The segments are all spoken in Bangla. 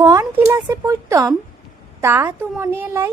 কোন ক্লাসে পড়তাম, তা তো মনে এলাই।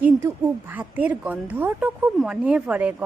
কিন্তু ও ভাতের গন্ধটা খুব মনে পড়ে গ।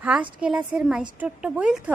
ফার্স্ট ক্লাসের মাস্টারটা বলত,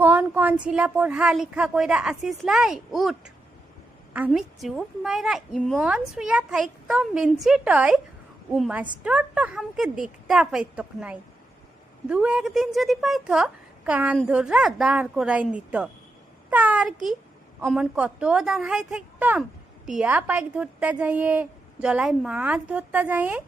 কোন কোন ছিলা পড়া লিখা কইরা আসিস লাই, উঠ। আমি চুপ মাইরা ইমন শুইয়া থাকতাম বেঞ্চিটয়, ও মাস্টারটা আমাকে দেখতে পাইতক নাই। দু একদিন যদি পাইত, কান ধররা দাঁড় করাই নিত। তার কি অমন কত দাঁড়াই থাকতাম, টিয়া পাইক ধরতে যাইয়ে, জলায় মাছ ধরতে যাইয়ে।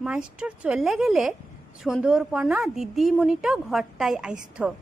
মাস্টার চলে গেলে সুন্দরপনা দিদিমণিটা ঘরটায় আইসত।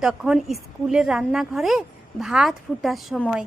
তখন স্কুলের রান্নাঘরে ভাত ফুটার সময়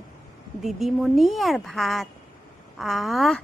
দিদিমণি আর ভাত। আহ,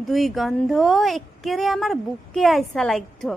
দুই গন্ধ একেরে আমার বুকে আইসা লাগত।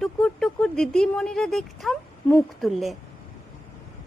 টুকুর টুকুর দিদিমণিরে দেখতাম মুখ তুললে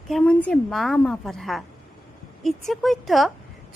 কেমন যে মা মা পাড়া ইচ্ছে কইত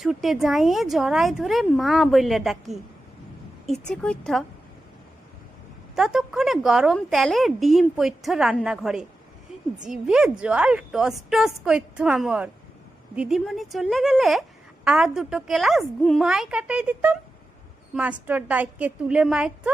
ছুটে যাইয়ে জড়াই ধরে মা বললে ডাকি। ইচ্ছে কইত ততক্ষণে গরম তেলে ডিম পৈথ রান্নাঘরে। জিভে জল টস টস কইত আমার। দিদিমণি চলে গেলে আর দুটো ক্লাস ঘুমাই কাটাই দিতাম। মাস্টার ডাইককে তুলে মারত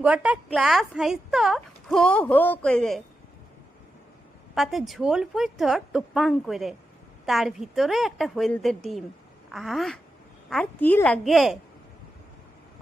গোটা ক্লাস হাইত হো হো করে পাতে ঝোল পড়ত টোপাং করে। তার ভিতরে একটা হলদে ডিম। আহ, আর কি লাগে?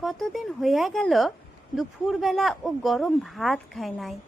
কতদিন হইয়া গেল, দুপুরবেলা ও গরম ভাত খায় নাই।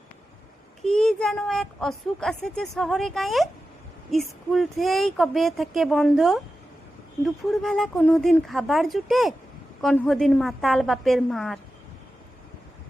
কি যেন এক অসুখ আছে আসেছে শহরে গায়ে? স্কুল থেকেই কবে থেকে বন্ধ? দুপুরবেলা কোনোদিন খাবার জুটে, কোনোদিন মাতাল বাপের মার।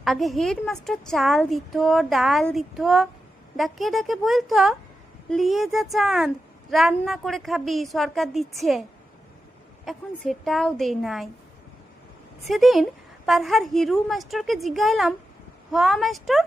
আগে হেডমাস্টার চাল দিত, ডাল দিত ডাকে ডাকে বলতো, লিয়ে যা চাঁদ, রান্না করে খাবি, সরকার দিচ্ছে। এখন সেটাও দেই নাই। সেদিন পারহার হিরু মাস্টারকে জিজ্ঞাইলাম, হ মাস্টার,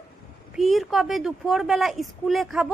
ফির কবে দুপুরবেলা স্কুলে খাব?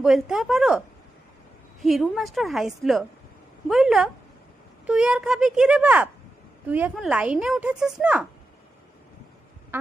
বলতে পারো, হিরু মাস্টার হাসল, বলল, তুই আর খাবি কি রে বাপ? তুই এখন লাইনে উঠেছিস না?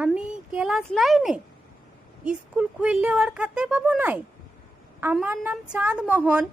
আমি ক্লাস লাইনে স্কুল খুললেও আর খাতে পাবো নাই। আমার নাম চাঁদ মোহন,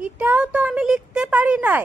এটাও তো আমি লিখতে পারি নাই।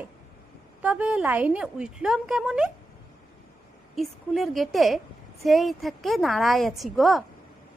তবে লাইনে উঠলাম কেমনে? স্কুলের গেটে সেই থেকে দাঁড়ায় আছি গো।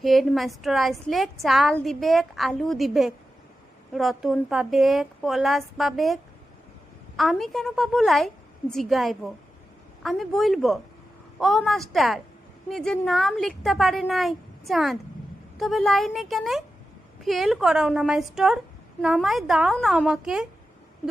হেডমাস্টার আসলে চাল দিবেক, আলু দিবেক, রতন পাবেক, পলাশ পাবেক। আমি কেন পাবো লাই? জিগাইব। আমি বলব ও মাস্টার, নিজের নাম লিখতে পারে নাই, চাঁদ তবে লাইনে কেনে? ফেল করাও না মাস্টার নামায় দাও না আমাকে।